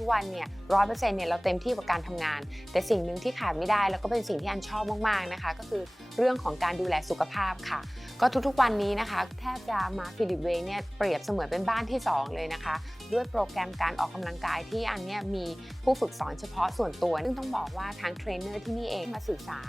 ทุกๆวันเนี่ยร้อยเปอร์เซ็นต์เนี่ยเราเต็มที่กับการทำงาน แต่สิ่งหนึ่งที่ขาดไม่ได้แล้วก็เป็นสิ่งที่อันชอบมากๆนะคะ ก็คือเรื่องของการดูแลสุขภาพค่ะ ก็ทุกๆวันนี้นะคะ แทบจะมาฟิลิปเวย์เนี่ยเปรียบเสมือนเป็นบ้านที่ 2 เลยนะคะ ด้วยโปรแกรมการออกกำลังกายที่อันเนี่ยมีผู้ฝึกสอนเฉพาะส่วนตัว ซึ่งต้องบอกว่าทางเทรนเนอร์ที่นี่เองมาศึกษา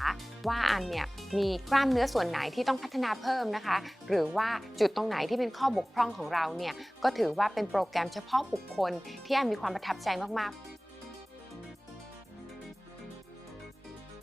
ว่าอันเนี่ยมีกล้ามเนื้อส่วนไหนที่ต้องพัฒนาเพิ่มนะคะ หรือว่าจุดตรงไหนที่เป็นข้อบกพร่องของเราเนี่ยก็ถือว่าเป็นโปรแกรมเฉพาะบุคคลที่อันมีความประทับใจมากๆ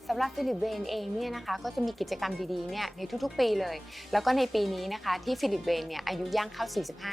สำหรับฟิลิปเวนเองเนี่ยนะคะก็จะมีกิจกรรมดีๆเนี่ยในทุกๆปีเลย แล้วก็ในปีนี้นะคะที่ฟิลิปเวนเนี่ยอายุย่างเข้า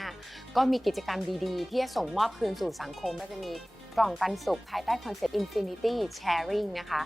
45 ก็มีกิจกรรมดีๆ ที่จะส่งมอบคืนสู่สังคมก็จะมี กล่องปันสุขภายใต้คอนเซปต์ Infinity Sharing นะคะ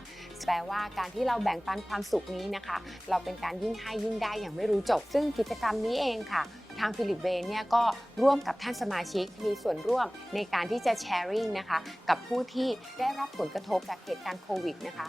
แปลว่าการที่เราแบ่งปันความสุขนี้นะคะ เราเป็นการยิ่งให้ยิ่งได้อย่างไม่รู้จบ ซึ่งกิจกรรมนี้เองค่ะ ทางฟิลิปเวนเนี่ยก็ร่วมกับท่านสมาชิกมีส่วนร่วมในการที่จะ sharing นะคะ กับผู้ที่ได้รับผลกระทบจากเหตุการณ์โควิดนะคะ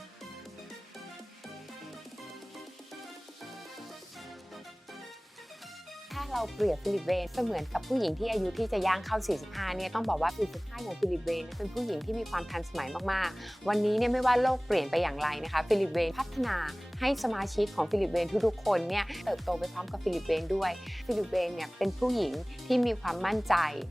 าเราเปรียบฟิลิปเวนเสมือนกับผู้หญิงที่อายุที่จะย่างเข้า 45 เนี่ยต้องบอกว่า 45 ของฟิลิปเวนเป็นผู้หญิงที่มีความทันสมัยมากๆ วันนี้เนี่ยไม่ว่าโลกเปลี่ยนไปอย่างไรนะคะฟิลิปเวนพัฒนาให้สมาชิกของฟิลิปเวนทุกๆคนเนี่ยเติบโตไปพร้อมกับฟิลิปเวนด้วยฟิลิปเวนเนี่ยเป็นผู้หญิงที่มีความมั่นใจ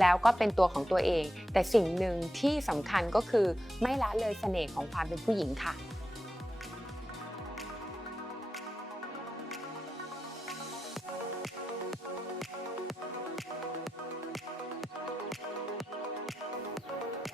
แล้วก็เป็นตัวของตัวเอง แต่สิ่งหนึ่งที่สำคัญก็คือไม่ละเลยเสน่ห์ของความเป็นผู้หญิงค่ะ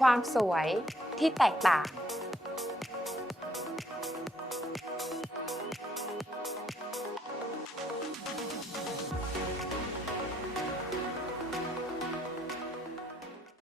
ความสวยที่แตกต่าง